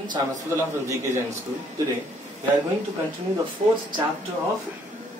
I'm Hasmathullah from GK Jain School. Today, we are going to continue the fourth chapter of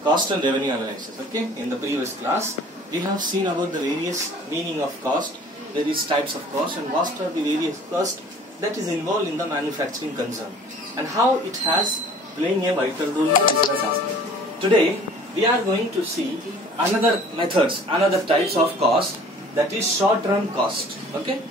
cost and revenue analysis. Okay, in the previous class, we have seen about the various meaning of cost, various types of cost, and what are the various cost that is involved in the manufacturing concern, and how it has playing a vital role in business aspect. Today, we are going to see another methods, another types of cost that is short-run cost. Okay,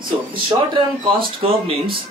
so the short-run cost curve means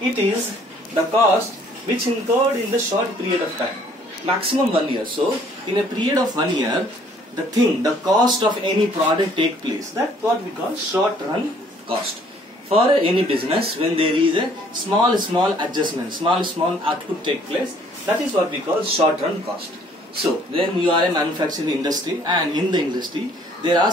it is the cost which incurred in the short period of time. Maximum one year. So in a period of one year the thing the cost of any product take place. That's what we call short run cost. For any business when there is a small small adjustment small small output take place that is what we call short run cost. So when you are a manufacturing industry and in the industry there are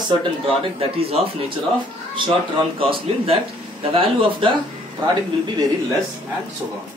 certain product that is of nature of short run cost means that the value of the product will be very less and so on.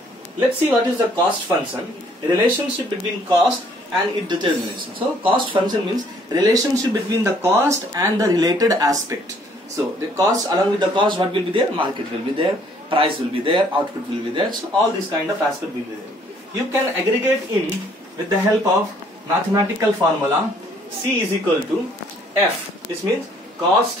Let's see what is the cost function. Relationship between cost and its determination. So cost function means relationship between the cost and the related aspect. So the cost along with the cost what will be there? Market will be there, price will be there, output will be there. So all these kind of aspect will be there. You can aggregate in with the help of mathematical formula C is equal to F which means cost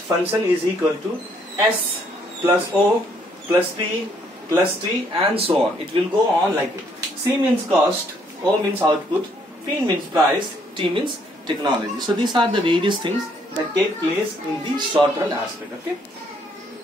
function is equal to S plus O plus P plus T and so on. It will go on like it. C means cost, O means output, P means price, T means technology. So these are the various things that take place in the short run aspect. Okay.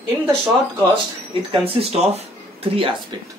In the short cost, it consists of three aspects.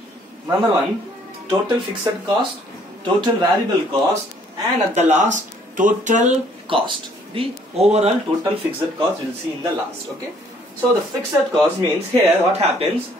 Number one, total fixed cost, total variable cost, and at the last, total cost. The overall total fixed cost we'll see in the last. Okay. So the fixed cost means here what happens?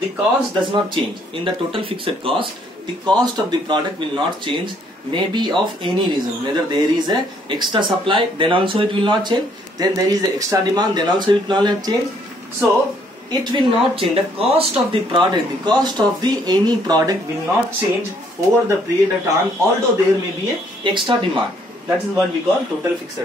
The cost does not change. In the total fixed cost the cost of the product will not change maybe of any reason. Whether there is a extra supply then also it will not change. Then there is a extra demand then also it will not change. So it will not change. The cost of the product the cost of the any product will not change over the period of time although there may be a extra demand. That is what we call total fixed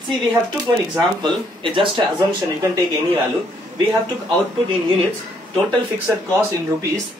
see we have took one example. A just assumption. You can take any value. We have took output in units total fixed cost in rupees.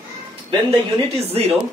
When the unit is 0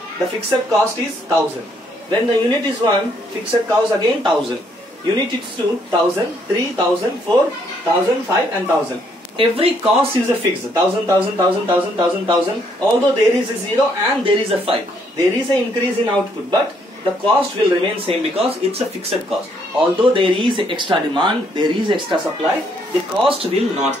the fixed cost is 1000 when the unit is 1 fixed cost again 1000 unit is 2 1000 3000 4000 5 and 1000 every cost is a fixed. 1000 1000 1000 1000 1000 1000 although there is a 0 and there is a 5 there is an increase in output but the cost will remain same because it's a fixed cost. Although there is extra demand, there is extra supply, the cost will not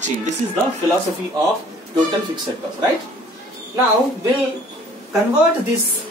change. This is the philosophy of total fixed cost, right? Now we'll convert this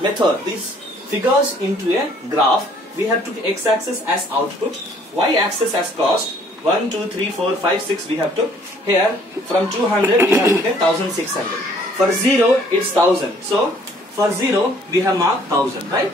method, these figures into a graph. We have to x-axis as output, y-axis as cost. 1, 2, 3, 4, 5, 6 we have to. Here from 200 we have get 1600. For 0 it's 1000. So for 0 we have marked 1000, right?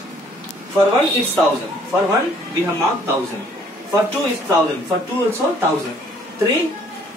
For 1 it's 1000. For 1 we have marked 1000. For 2 is 1000. For 2 also 1000. 3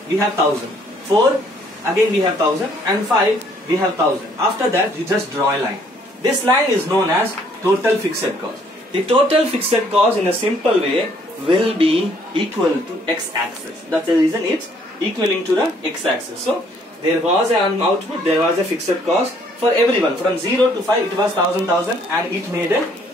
we have 1000. 4 again we have 1000. And 5 we have 1000. After that you just draw a line. This line is known as total fixed cost. The total fixed cost in a simple way will be equal to x-axis. That's the reason it's equaling to the x-axis. So there was an output, there was a fixed cost for everyone. From 0 to 5 it was 1000, 1000 and it made a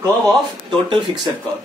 curve of total fixed cost.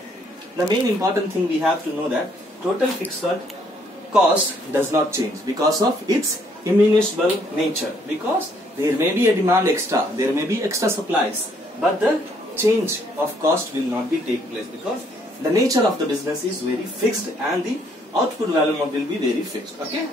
The main important thing we have to know that total fixed cost does not change because of its immunable nature. Because there may be a demand extra, there may be extra supplies but the change of cost will not be take place because the nature of the business is very fixed and the output value will be very fixed okay?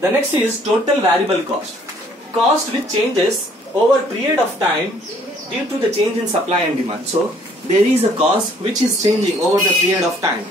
The next is total variable cost. Cost which changes over period of time due to the change in supply and demand so there is a cost which is changing over the period of time.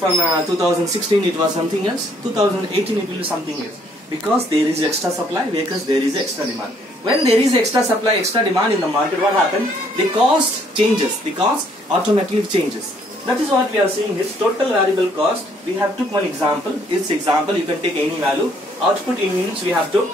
From uh, 2016 it was something else, 2018 it will be something else. Because there is extra supply, because there is extra demand. When there is extra supply, extra demand in the market, what happens? The cost changes, the cost automatically changes. That is what we are seeing is total variable cost. We have took one example. This example you can take any value. Output in units we have took.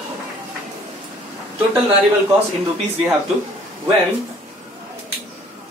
Total variable cost in rupees we have took. When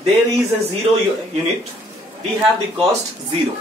there is a 0 unit, we have the cost 0.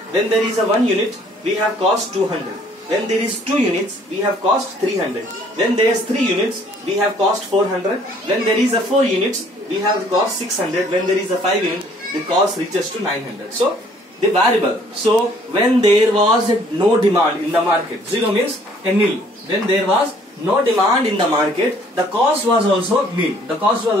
When there is a 1 unit, we have cost 200. when there is 2 units, we have cost 300. When there is 3 units, we have cost 400. When there is a 4 units, we have cost 600. When there is a 5 unit, the cost reaches to 900. So, the variable. So, when there was no demand in the market, 0 means a nil. When there was no demand in the market, the cost was also nil. The cost was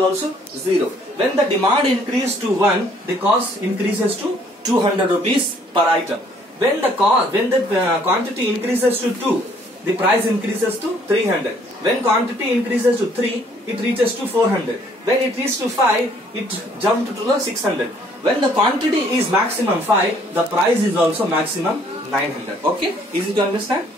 also 0. When the demand increased to 1, the cost increases to 200 rupees per item. When the cost, when the uh, quantity increases to 2, the price increases to 300. When quantity increases to 3, it reaches to 400. When it reaches to 5, it jumped to the 600. When the quantity is maximum 5, the price is also maximum 900. Okay? Easy to understand?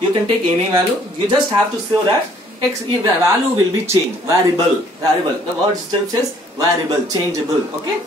You can take any value. You just have to show that x value will be changed. Variable. Variable. The word itself says variable, changeable. Okay?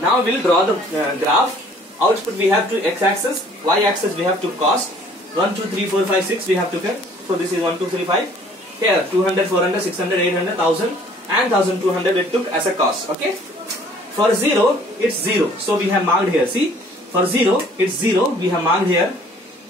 Now we'll draw the uh, graph. Output we have to x-axis, y-axis we have to cost. 1, 2, 3, 4, 5, 6 we have to get. So this is 1, 2, 3, 5. Here 200, 400, 600, 800, 1000 and 1200 we took as a cost. Okay? For 0, it's 0. So we have marked here. See? For 0, it's 0. We have marked here.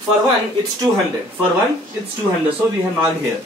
For 1, it's 200. For 1, it's 200. So we have marked here.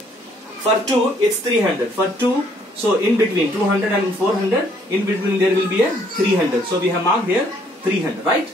For 2, it's 300. For 2, so in between 200 and 400, in between there will be a 300. So we have marked here 300, right?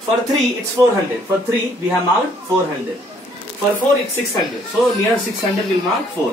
For 3, it's 400. For 3, we have marked 400. For 4, it's 600. So near 600, we'll mark 4.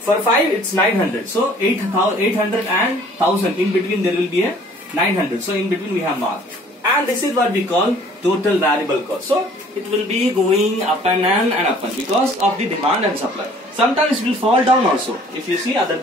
For 5, it's 900. So 8, 800 and 1000. In between, there will be a 900. So in between, we have marked. And this is what we call total variable cost. So it will be going up and down and up and because of the demand and supply. Sometimes it will fall down also if you see other,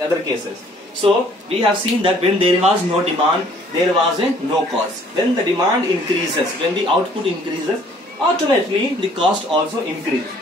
other cases. So we have seen that when there was no demand, there was a no cost. When the demand increases, when the output increases, automatically the cost also increases.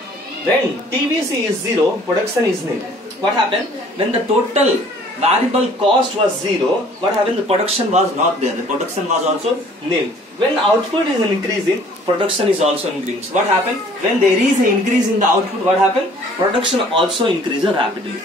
When TVC is zero, production is nil. What happened? When the total variable cost was zero, what happened? The production was not there. The production was also nil. When output is increasing, production is also increasing. What happened? When there is an increase in the output, what happened? Production also increases rapidly.